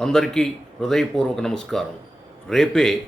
అందరికీ హృదయపూర్వక నమస్కారం. రేపే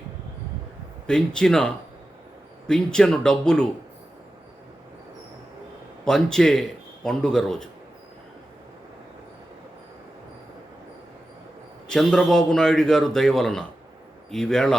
పెంచిన పింఛను డబ్బులు పంచే పండుగ రోజు. చంద్రబాబు నాయుడు గారు దయ వలన ఈవేళ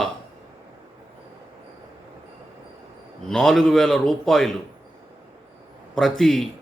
నాలుగు వేల రూపాయలు ప్రతి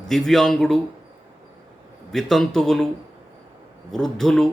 దివ్యాంగుడు వితంతువులు వృద్ధులు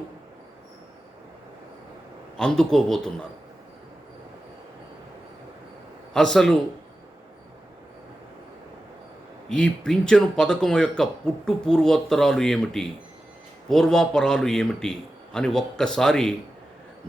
అందుకోబోతున్నారు. అసలు ఈ పింఛను పథకం యొక్క పుట్టు పూర్వోత్తరాలు ఏమిటి పూర్వాపరాలు ఏమిటి అని ఒక్కసారి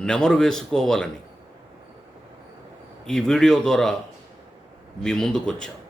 నెమరు వేసుకోవాలని ఈ వీడియో ద్వారా మీ ముందుకొచ్చాను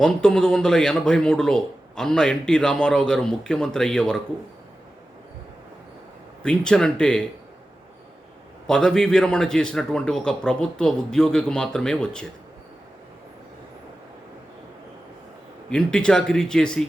పంతొమ్మిది వందల ఎనభై మూడులో అన్న ఎన్టీ రామారావు గారు ముఖ్యమంత్రి అయ్యే వరకు పింఛన్ అంటే పదవీ విరమణ చేసినటువంటి ఒక ప్రభుత్వ ఉద్యోగికి మాత్రమే వచ్చేది. ఇంటి చాకిరీ చేసి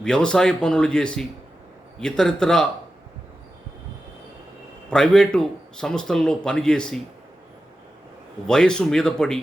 వ్యవసాయ పనులు చేసి ఇతరితర ప్రైవేటు సంస్థల్లో పనిచేసి వయసు మీద పడి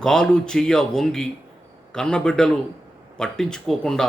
కాలు చెయ్య వంగి కన్నబిడ్డలు పట్టించుకోకుండా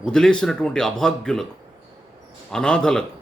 వదిలేసినటువంటి అభాగ్యులకు అనాథలకు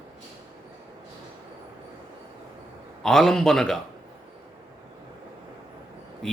ఆలంబనగా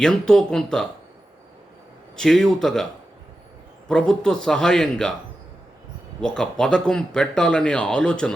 ఎంతో కొంత చేయూతగా ప్రభుత్వ సహాయంగా ఒక పథకం పెట్టాలనే ఆలోచన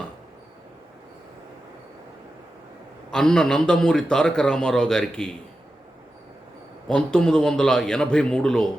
అన్న నందమూరి తారక రామారావు గారికి పంతొమ్మిది వందల ఎనభై మూడులో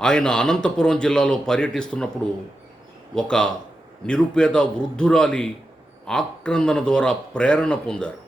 ఆయన అనంతపురం జిల్లాలో పర్యటిస్తున్నప్పుడు ఒక నిరుపేద వృద్ధురాలి ఆక్రందన ద్వారా ప్రేరణ పొందారు.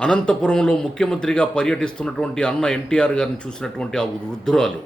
అనంతపురంలో ముఖ్యమంత్రిగా పర్యటిస్తున్నటువంటి అన్న ఎన్టీఆర్ గారిని చూసినటువంటి ఆ వృద్ధురాలు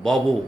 బాబు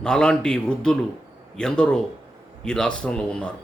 నాలాంటి వృద్ధులు ఎందరో ఈ రాష్ట్రంలో ఉన్నారు.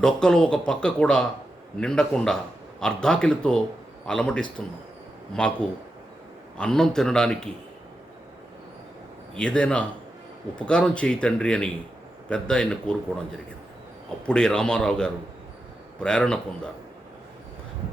డొక్కలో ఒక పక్క కూడా నిండకుండా అర్ధాకిలితో అలమటిస్తున్నాం. మాకు అన్నం తినడానికి ఏదైనా ఉపకారం చేయి తండ్రి అని పెద్ద ఆయన కోరుకోవడం జరిగింది. అప్పుడే రామారావు గారు ప్రేరణ పొందారు.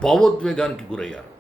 భావోద్వేగానికి గురయ్యారు.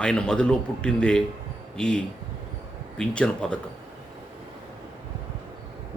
ఆయన మదిలో పుట్టిందే ఈ పింఛను పథకం.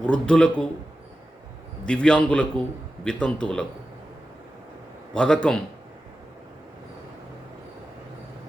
వృద్ధులకు దివ్యాంగులకు వితంతువులకు. పథకం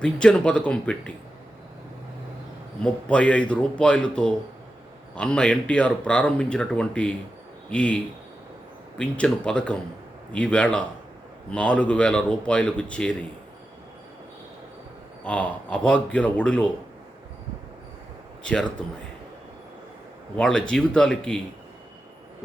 పింఛను పథకం పెట్టి ముప్పై ఐదు రూపాయలతో అన్న ఎన్టీఆర్ ప్రారంభించినటువంటి ఈ పింఛను పథకం ఈవేళ నాలుగు వేల రూపాయలకు చేరి ఆ అభాగ్యుల ఒడిలో చేరుతున్నాయి వాళ్ళ జీవితాలకి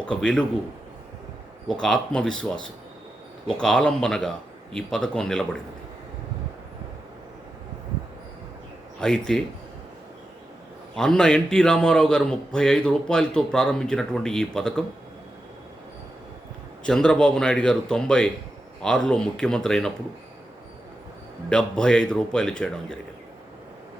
ఒక వెలుగు ఒక ఆత్మవిశ్వాసం ఒక ఆలంబనగా ఈ పథకం నిలబడింది. అయితే అన్న ఎన్టీ రామారావు గారు ముప్పై ఐదు రూపాయలతో ప్రారంభించినటువంటి ఈ పథకం చంద్రబాబు నాయుడు గారు తొంభై ఆరులో ముఖ్యమంత్రి అయినప్పుడు డెబ్భై ఐదు రూపాయలు చేయడం జరిగింది.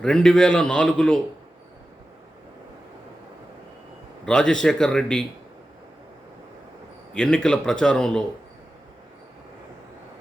రెండు వేల నాలుగులో రాజశేఖర్ రెడ్డి ఎన్నికల ప్రచారంలో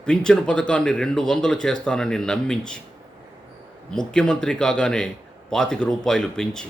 పింఛను పథకాన్ని రెండు వందలు చేస్తానని నమ్మించి ముఖ్యమంత్రి కాగానే పాతిక రూపాయలు పెంచి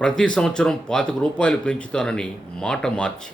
ప్రతి సంవత్సరం పాతిక రూపాయలు పెంచుతానని మాట మార్చి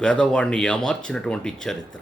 పేదవాడిని ఏమార్చినటువంటి చరిత్ర.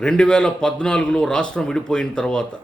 రెండు వేల పద్నాలుగులో రాష్ట్రం విడిపోయిన తర్వాత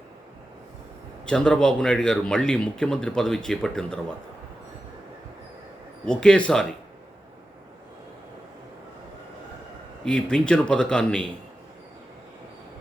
చంద్రబాబు నాయుడు గారు మళ్ళీ ముఖ్యమంత్రి పదవి చేపట్టిన తర్వాత ఒకేసారి ఈ పింఛను పథకాన్ని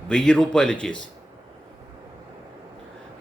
వెయ్యి రూపాయలు చేసి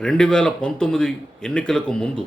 రెండు వేల పంతొమ్మిది ఎన్నికలకు ముందు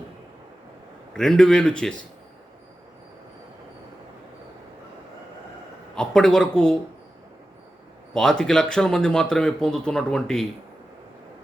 రెండు వేలు చేసి అప్పటి వరకు పాతిక లక్షల మంది మాత్రమే పొందుతున్నటువంటి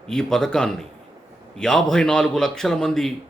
ఈ పథకాన్ని యాభై నాలుగు లక్షల మంది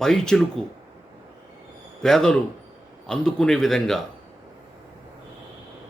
పైచిలుకు పేదలు అందుకునే విధంగా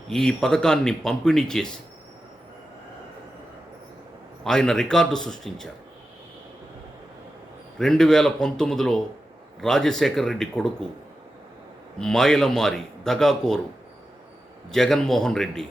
ఈ పథకాన్ని పంపిణీ చేసి ఆయన రికార్డు సృష్టించారు. రెండు వేల పంతొమ్మిదిలో రాజశేఖర రెడ్డి కొడుకు మాయలమారి దగాకోరు జగన్మోహన్ రెడ్డి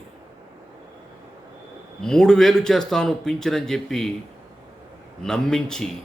మూడు వేలు చేస్తాను పింఛనని చెప్పి నమ్మించి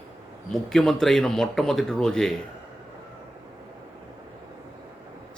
ముఖ్యమంత్రి అయిన మొట్టమొదటి రోజే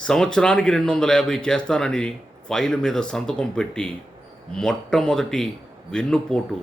సంవత్సరానికి రెండు వందల యాభై చేస్తానని ఫైలు మీద సంతకం పెట్టి మొట్టమొదటి వెన్నుపోటు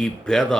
ఈ పేద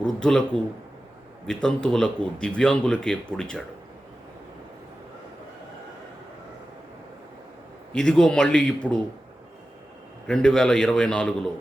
వృద్ధులకు వితంతువులకు దివ్యాంగులకే పొడిచాడు. ఇదిగో మళ్ళీ ఇప్పుడు రెండు వేల ఇరవై నాలుగులో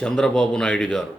చంద్రబాబు నాయుడు గారు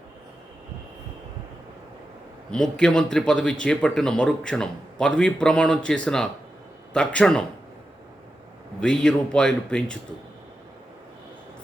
ముఖ్యమంత్రి పదవి చేపట్టిన మరుక్షణం పదవీ ప్రమాణం చేసిన తక్షణం వెయ్యి రూపాయలు పెంచుతూ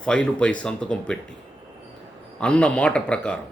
ఫైలుపై సంతకం పెట్టి అన్న మాట ప్రకారం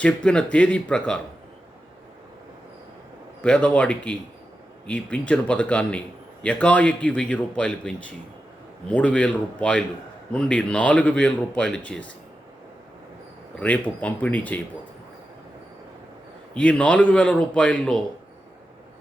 చెప్పిన తేదీ ప్రకారం పేదవాడికి ఈ పింఛను పథకాన్ని ఎకాయకి వెయ్యి రూపాయలు పెంచి మూడు వేల రూపాయలు నుండి నాలుగు వేల రూపాయలు చేసి రేపు పంపిణీ చేయబోతుంది. ఈ నాలుగు వేల రూపాయల్లో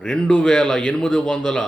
రెండు వేల ఎనిమిది వందల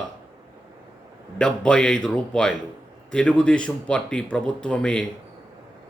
డెబ్భై ఐదు రూపాయలు తెలుగుదేశం పార్టీ ప్రభుత్వమే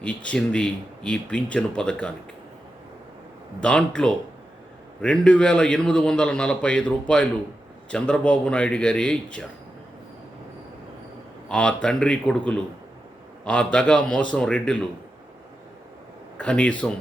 ఇచ్చింది ఈ పింఛను పథకానికి. దాంట్లో రెండు వేల ఎనిమిది వందల నలభై ఐదు రూపాయలు చంద్రబాబు నాయుడు గారే ఇచ్చారు. ఆ తండ్రి కొడుకులు ఆ దగా మోసం రెడ్డిలు కనీసం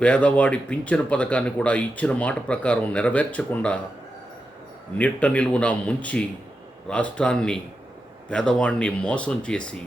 పేదవాడి పింఛను పథకాన్ని కూడా ఇచ్చిన మాట ప్రకారం నెరవేర్చకుండా నిట్ట నిలువున ముంచి రాష్ట్రాన్ని పేదవాడిని మోసం చేసి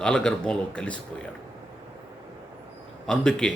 కాలగర్భంలో కలిసిపోయారు అందుకే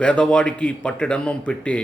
పేదవాడికి పట్టెడన్నం పెట్టే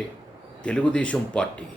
తెలుగుదేశం పార్టీ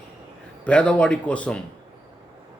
పేదవాడి కోసం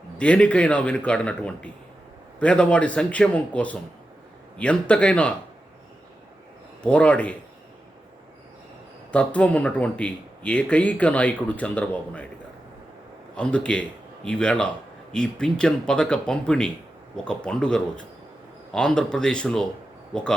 దేనికైనా వెనుకాడినటువంటి పేదవాడి సంక్షేమం కోసం ఎంతకైనా పోరాడే తత్వం ఉన్నటువంటి ఏకైక నాయకుడు చంద్రబాబు నాయుడు గారు. అందుకే ఈవేళ ఈ పింఛన్ పథక పంపిణీ ఒక పండుగ రోజు. ఆంధ్రప్రదేశ్లో ఒక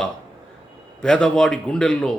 పేదవాడి గుండెల్లో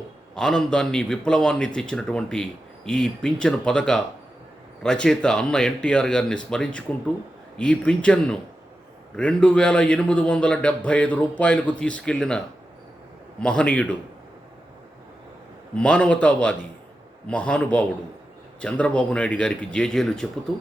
ఆనందాన్ని విప్లవాన్ని తెచ్చినటువంటి ఈ పింఛను పథక రచయిత అన్న ఎన్టీఆర్ గారిని స్మరించుకుంటూ ఈ పింఛన్ను రెండు వేల ఎనిమిది వందల డెబ్భై ఐదు రూపాయలకు తీసుకెళ్ళిన మహనీయుడు మానవతావాది మహానుభావుడు చంద్రబాబు నాయుడు గారికి జేజేలు చెబుతూ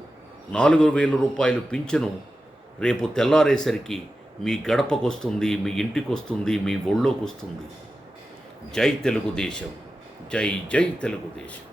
నాలుగు వేల రూపాయలు పింఛను రేపు తెల్లారేసరికి మీ గడపకొస్తుంది మీ ఇంటికొస్తుంది మీ ఒళ్ళోకి వస్తుంది జై తెలుగుదేశం. జై జై తెలుగుదేశం.